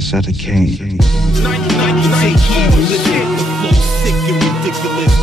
Sutter Kain. 1998 key legit. The flow sick and ridiculous.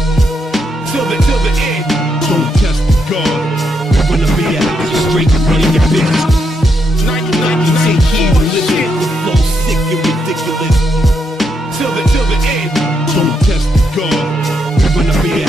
Till the till the end. Don't test the guard. We're gonna be out straight running your business. 1998 key legit. The flow sick and ridiculous. Till the till the end. Don't test the guard. We're gonna be out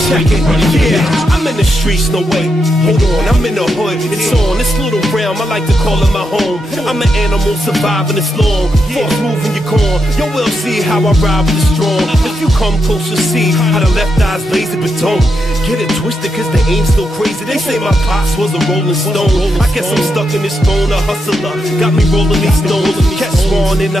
your. I'm in the streets, no way. Hold on, I'm in the hood. It's on this little realm. I like to call it my home. I'm an animal surviving this long. Force moving your corn. Yo, we'll see how I ride with the strong. If you come close, you'll see how the left eye's lazy, but don't get it twisted, cause the aim's still crazy. They say my pops was a rolling stone. I guess I'm in this stone, a hustler. Got me rolling these stones. Catch Swan in the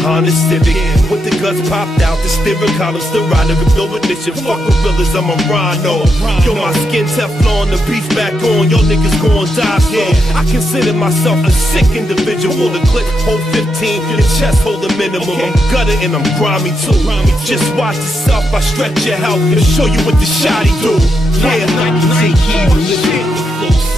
Honda Civic. With the guts popped out, the steering column still riding with no ignition. Fuck gorillas, I'm a rhino. Yo, my skin Teflon, the beef back on. Yo, niggas gon' die slow. I consider myself a sick individual. The clip hold 15, the chest hold a minimum. I'm gutter and I'm grimy too. Just watch yourself, I stretch your health and show you what the shotty do. Yeah, 19 key legit. The flow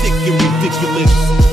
sick and ridiculous.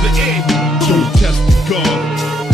The end. Don't test the guard.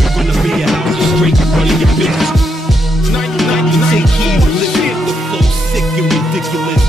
We're gonna be out straight running your business. 19 key legit. The flow sick and ridiculous.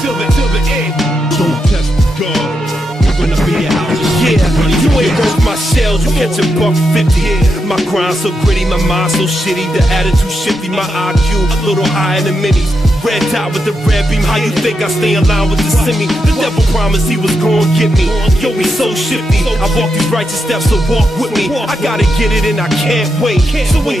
Till the till the end. Don't test the guard. We're gonna be a out. Yeah, you ain't worth my shells. You catch a buck 50. My grind so gritty, my mind so shitty. The attitude shifty, my IQ a little higher than minis. Red dot with the red beam. How you think I stay in line with the semi? The devil promised he was gonna get me. Yo, we so shifty. I walk these righteous steps, so walk with me. I gotta get it and I can't wait. So when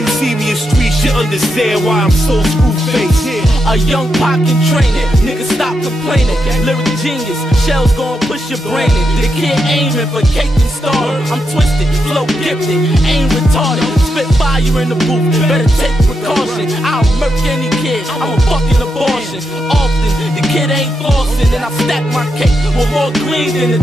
you see me in streets, you understand why I'm so screw faced. A young Pac can train. Niggas stop complaining. Lyric genius. Shells gonna push your brain in. The kid aiming for cake and star. I'm twisted, flow gifted, aim retarded. Spit fire in the booth. Better take precaution. I'll murk any kid. I'm a fucking abortion. Often the kid ain't flossing, and I stack my cake with more green than the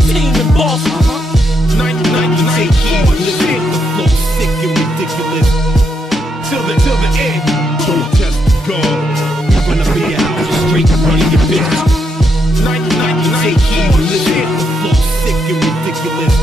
team in Boston. Uh-huh. 1998 key legit. The flow sick and ridiculous. Till the till the end. Don't test guard. We're gonna be out straight running your business. 1998 key legit. The flow sick and ridiculous.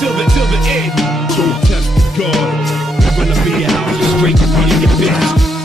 Till the till the end. Don't test be out straight your business.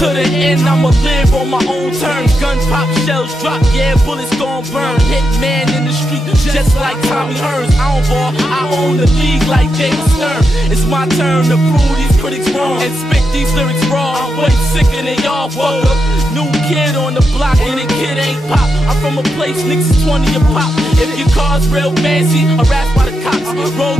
To the end, I'ma live on my own terms. Guns pop, shells drop, yeah, bullets gon' burn. Hit man in the street, just like Tommy Hearns. I don't ball, I own the league like David Stern. It's my turn to prove these critics wrong and spit these lyrics raw. I'm way sicker than y'all, fucker. New kid on the block, and the kid ain't pop. I'm from a place, niggas is 20 a pop. If your car's real fancy, harassed by the cops. Roll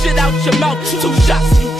shit out your mouth, two shots, you.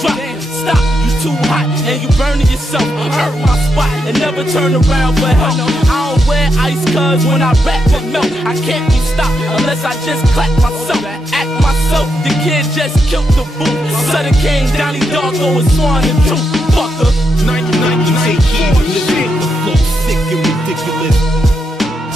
Stop, you too hot, and you burning yourself. Hurt my spot, and never turn around for help. I don't wear ice cuz when I rap it melt. I can't be stopped unless I just clap myself. Act myself, the kid just killed the boot. Sutter King, Donnie Darko, and Swan the truth. Fucker. 1998 key legit. The flow sick and ridiculous.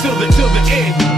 Till the till the end.